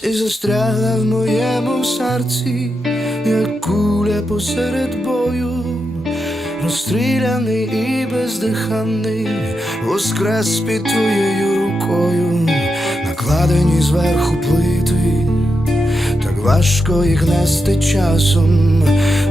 Ти застрягла в моєму серці, як куля посеред бою, розстріляний і бездиханий, воскрес під твоєю рукою, накладені зверху плити, так важко їх нести часом,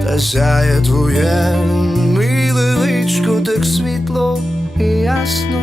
та сяє твоє миле личко, так світло і ясно.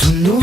Тону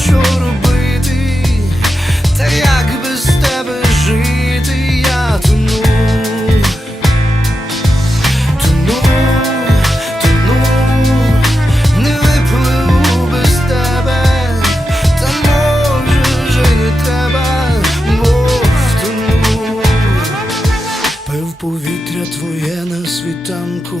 В повітря твоє на світанку,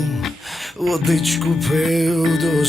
водичку пив до